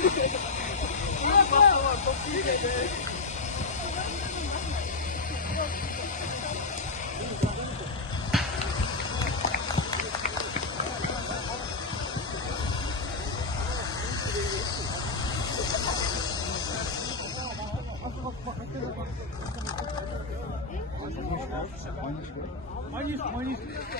이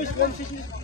했어, 봤어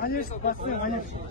Manchmal passen, manchmal.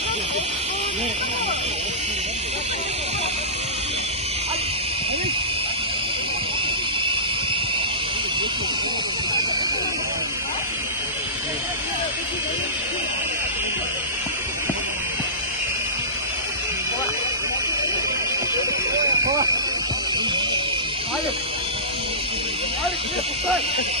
What the fuck?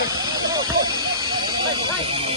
Hey, hey, hey.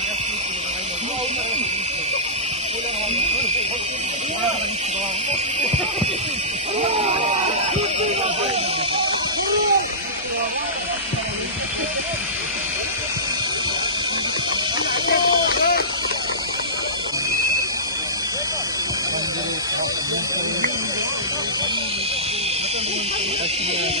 Thank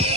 you.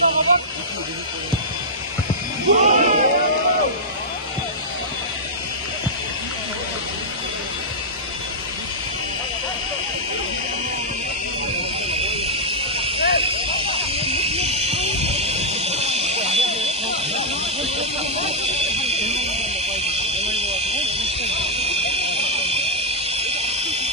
Whoa!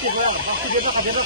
别不要了，别动，别动！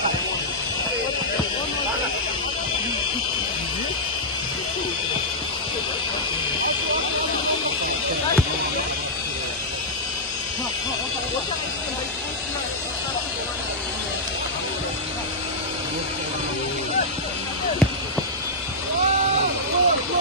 好，好，好，好。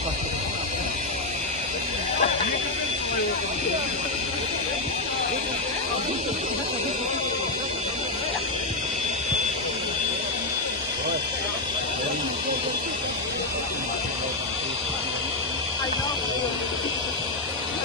I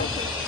know.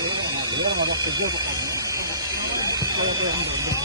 الحمد لله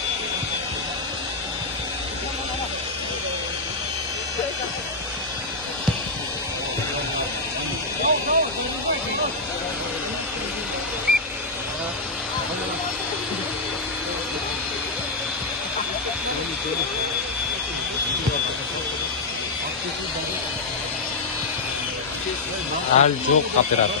Aljo Kaperata.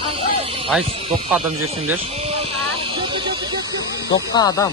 Oh, Ay dokka adam jesindir. Dokka adam.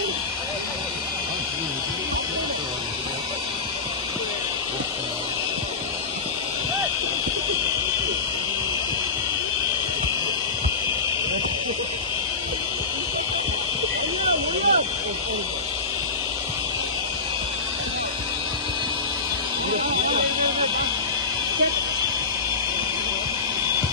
はい!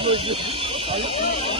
ありがとうございます。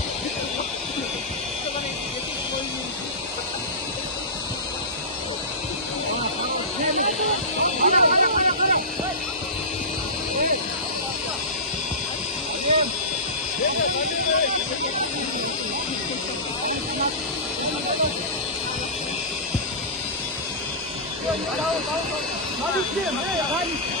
Hadi gidelim. Hadi.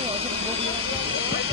Ó, já vou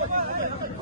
はい!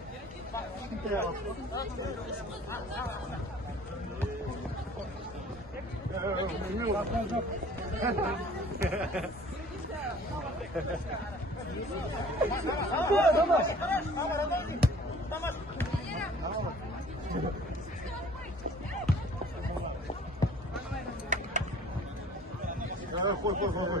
Хуй, хуй, хуй, хуй.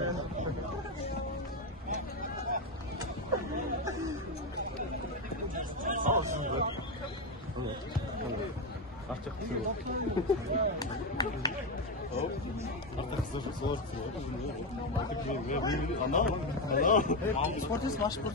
Ау, сізді. Артық сізді. Anam anam. Sportist var sport.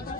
Ya,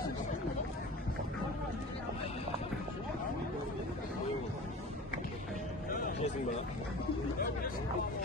evet.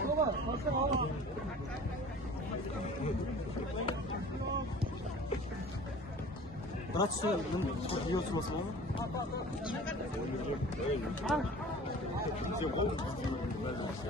Baba, baksana oğlum. Bırak şöyle, çok iyi oturmasın ama.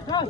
Gel.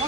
Ne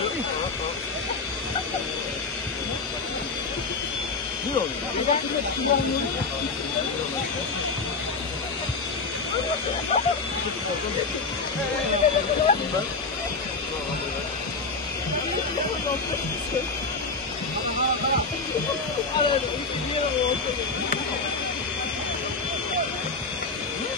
oluyor? Ben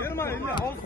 Yerime eline olsun.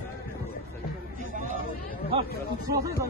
Bak, suratı da.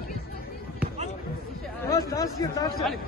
Biraz ters gir, ters gir.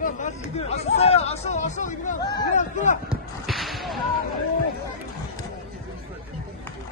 Biraz ters gidiyor. Asıl, asıl, asıl, biraz, biraz dur.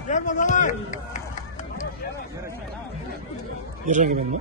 Gel bakalım. Yerine gibi mi?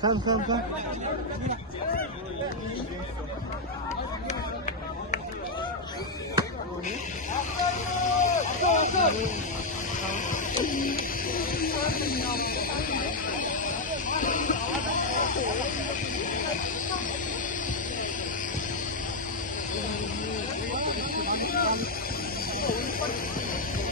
Come, come, come.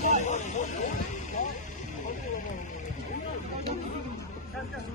Thank you. Tamam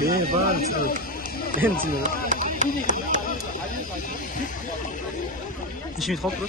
Ne bağırıyorsun? Ben seni. Ich mit Hopper.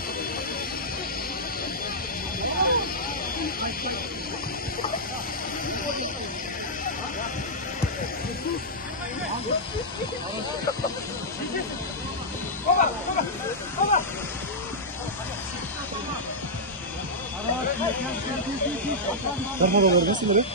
Termo da verdi şimdi.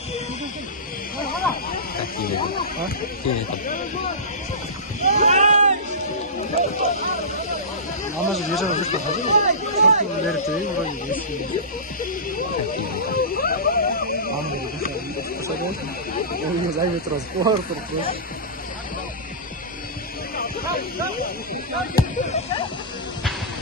Ha? Namazı bir yere bir kapadı mı? Çok ileri değil, buraya gidiyorsun. Anladım. O yüzden bir transport.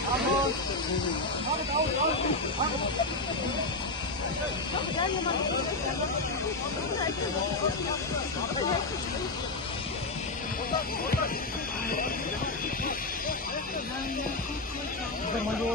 Vamos,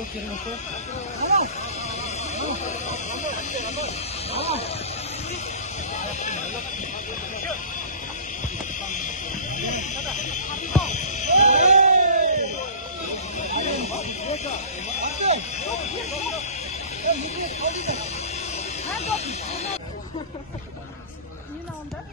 ってるのと。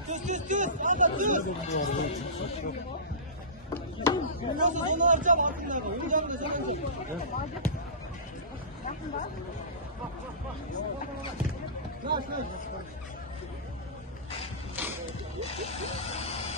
Düz düz düz. Hadi düz. 돌려서 전화 왔잖아 바쁜다고 운전도 생각해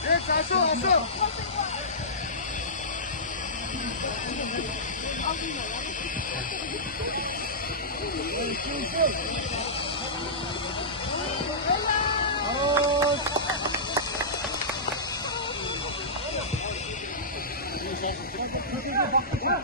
예, 왔어, 왔어. 아, Ha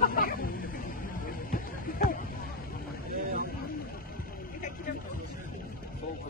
ha ha! Hadi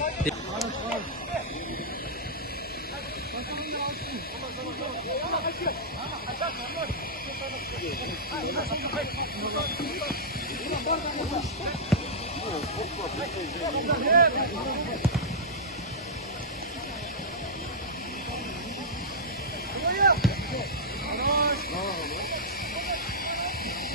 hadi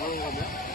Oh, yeah.